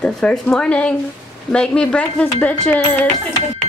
The first morning. Make me breakfast, bitches.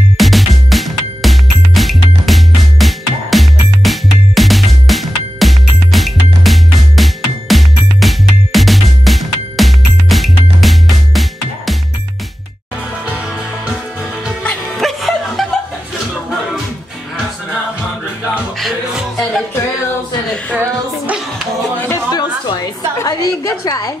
it thrills and it thrills. It thrills twice. I mean, good try.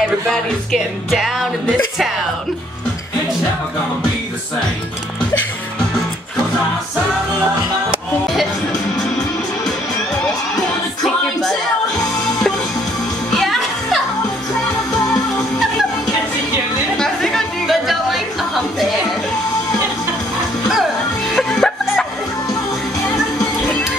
Everybody's getting down in this town. It's never gonna be the same.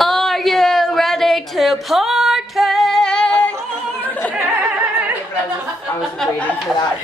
Are you ready to party? I was waiting for that.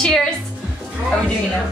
Cheers. Are we doing it now?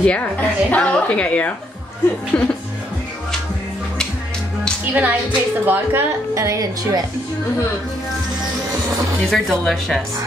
Yeah. I'm looking at you. Even I could taste the vodka, and I didn't chew it. Mm-hmm. These are delicious.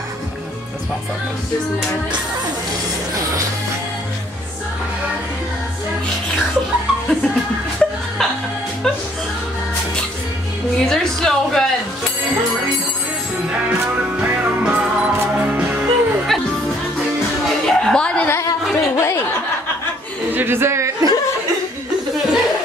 This one These your dessert.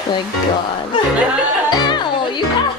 My God. Ew, you guys.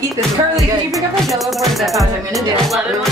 Eat this. Carly, can you pick up that yellow part of that pouch? I'm gonna do it.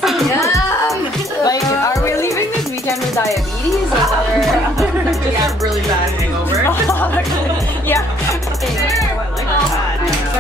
Jesus. Like, are we leaving this weekend with diabetes or yeah, really bad hangover? yeah.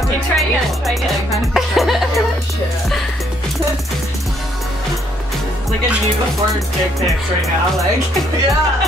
Okay, try again. Try again. It's like a new before dick pics right now. Like, yeah.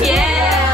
Yeah.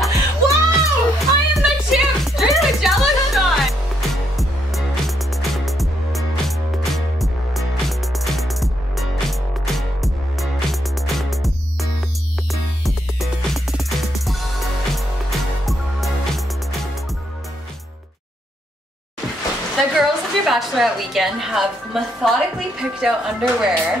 The girls of your bachelorette weekend have methodically picked out underwear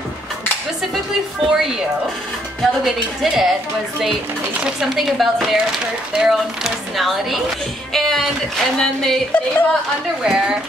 specifically for you. Now the way they did it was they, they took something about their their own personality and and then they, they bought underwear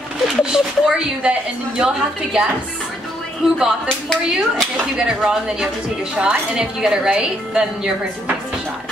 for you that and you'll have to guess who bought them for you and if you get it wrong then you have to take a shot and if you get it right then your person takes a shot.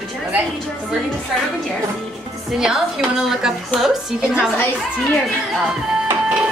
Okay, so we're gonna start over here. Danielle, if you want to look up close, you can It's have just iced tea or oh.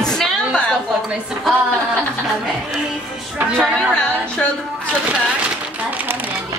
Snap up. my Uh, okay. Turn it around. Show the show the back. That's how Mandy.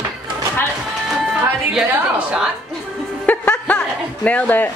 How do you You have to know? take a shot? Nailed it.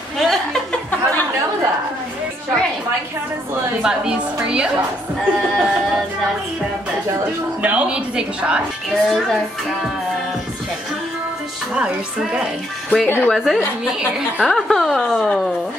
How do you know that? Great. Mine count as like. We bought these for you. Uh, that's from the Jello No. You need to take a shot. Those are from China. Wow, you're so good. Wait, who was it? Me. Oh.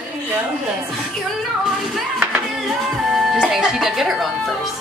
Just saying, she did get it wrong first.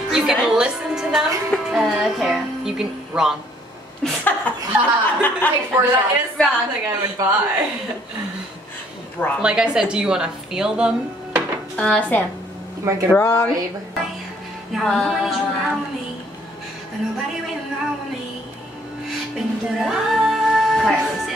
You can listen to them. Uh, Tara. You can wrong. Take four That shots. is something I would buy. Like I said, do you want to feel them? Uh, Sam. Might get a Wrong. vibe. But nobody really around me. Been to the ups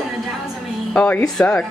and the downs of me. Oh, you suck.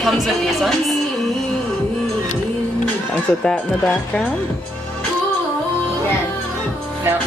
Comes with these ones. Comes with that in the background. Yeah. No.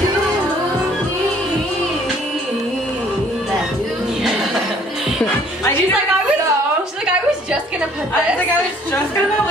I she's like I was. She's like I was just gonna put this. I was like I was just gonna put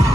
lip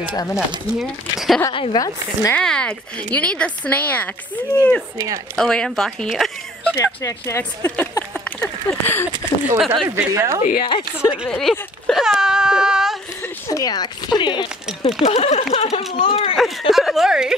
there's M&M's in here. I brought snacks. You need the snacks. You need the snacks. Oh wait, I'm blocking you. Oh, was that a video? yeah, it's a video. I'm Lori.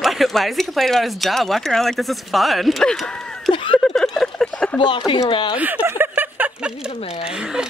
why, why does he complain about his job? Walking around like this is fun. Walking around. He's a man.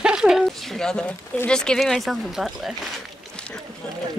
Together. I'm just giving myself a butt lift.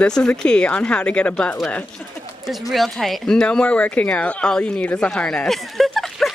This is the key on how to get a butt lift. Just real tight. No more working out. All you need is a harness.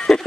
Looks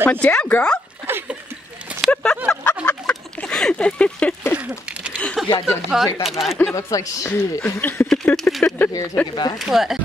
Oh, like damn, girl. Yeah, did you take that back? It looks like shit. Here, take it back. what?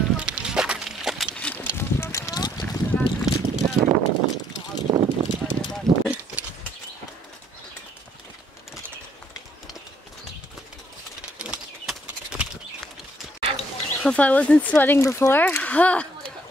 If I wasn't sweating before,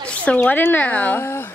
so what now?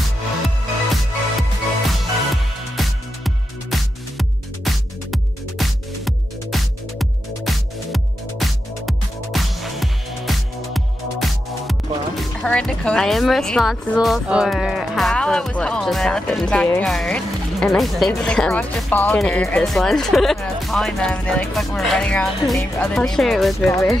I am responsible oh. for half While I of was what home, just I lived in happened the here. backyard. And I think I'm crossed your follower, gonna eat this one. they took when I was calling them, and they like fucking were running around the neighbor, other I'll share it with. River.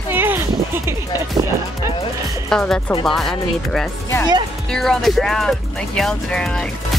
Oh, that's a lot. I'm gonna eat the rest. Yeah. Threw her on the ground, like yelled at her, and like